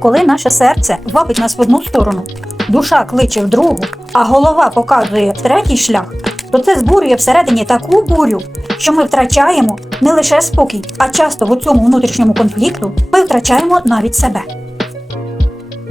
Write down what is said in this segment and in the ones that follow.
Коли наше серце вабить нас в одну сторону, душа кличе в другу, а голова показує третій шлях, то це збурює всередині таку бурю, що ми втрачаємо не лише спокій, а часто в цьому внутрішньому конфлікту ми втрачаємо навіть себе.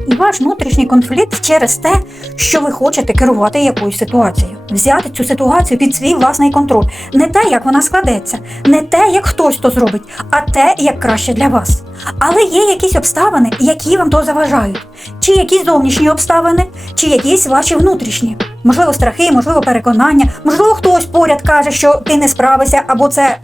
І ваш внутрішній конфлікт через те, що ви хочете керувати якоюсь ситуацією, взяти цю ситуацію під свій власний контроль. Не те, як вона складеться, не те, як хтось то зробить, а те, як краще для вас. Але є якісь обставини, які вам то заважають. Чи якісь зовнішні обставини, чи якісь ваші внутрішні. Можливо, страхи, можливо, переконання, можливо, хтось поряд каже, що ти не справишся, або це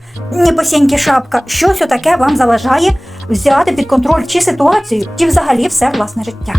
непосіньки шапка. Щось таке вам заважає взяти під контроль чи ситуацію, чи взагалі все власне життя.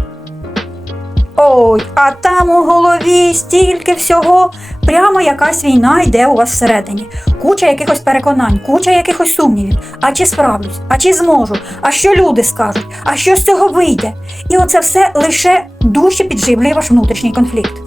Ой, а там у голові стільки всього, прямо якась війна йде у вас всередині. Куча якихось переконань, куча якихось сумнівів. А чи справлюсь, а чи зможу, а що люди скажуть, а що з цього вийде? І оце все лише дужче підживлює ваш внутрішній конфлікт.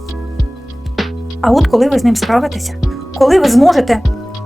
А от коли ви з ним справитеся, коли ви зможете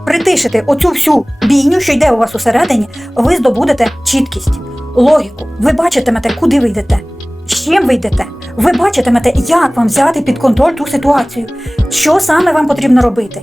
притишити оцю всю бійню, що йде у вас усередині, ви здобудете чіткість, логіку. Ви бачитимете, куди ви йдете, з чим ви йдете. Ви бачитимете, як вам взяти під контроль ту ситуацію, що саме вам потрібно робити,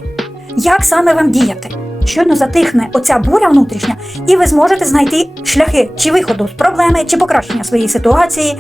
як саме вам діяти. Щойно затихне оця буря внутрішня, і ви зможете знайти шляхи чи виходу з проблеми, чи покращення своєї ситуації,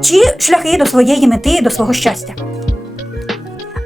чи шляхи до своєї мети, до свого щастя.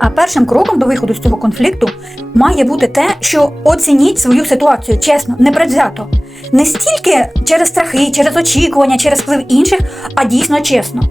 А першим кроком до виходу з цього конфлікту має бути те, що оцініть свою ситуацію чесно, непредвзято. Не стільки через страхи, через очікування, через вплив інших, а дійсно чесно.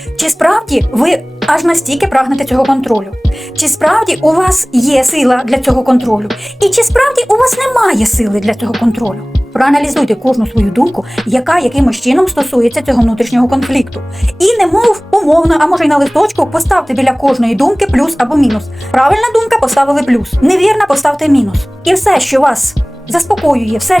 Чи справді ви аж настільки прагнете цього контролю? Чи справді у вас є сила для цього контролю? І чи справді у вас немає сили для цього контролю? Проаналізуйте кожну свою думку, яка якимось чином стосується цього внутрішнього конфлікту. І немов умовно, а може й на листочку, поставте біля кожної думки плюс або мінус. Правильна думка поставили плюс, невірна поставте мінус. І все, що вас заспокоює, все,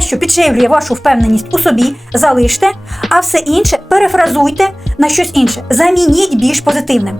що підживлює вашу впевненість у собі, залиште, а все інше перефразуйте на щось інше. Замініть більш позитивним.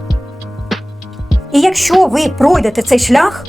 І якщо ви пройдете цей шлях,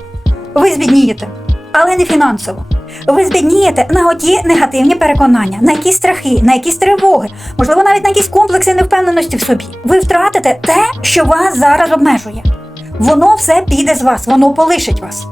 ви збіднієте, але не фінансово. Ви збіднієте на оті негативні переконання, на якісь страхи, на якісь тривоги, можливо, навіть на якісь комплекси невпевненості в собі. Ви втратите те, що вас зараз обмежує. Воно все піде з вас, воно полишить вас.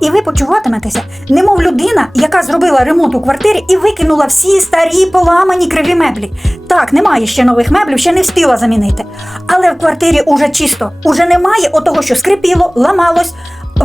І ви почуватиметеся, немов людина, яка зробила ремонт у квартирі і викинула всі старі поламані криві меблі. Так, немає ще нових меблів, ще не встигла замінити. Але в квартирі уже чисто, уже немає отого, що скрипіло, ламалось,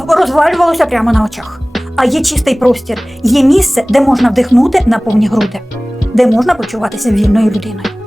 розвалювалося прямо на очах. А є чистий простір, є місце, де можна вдихнути на повні груди, де можна почуватися вільною людиною.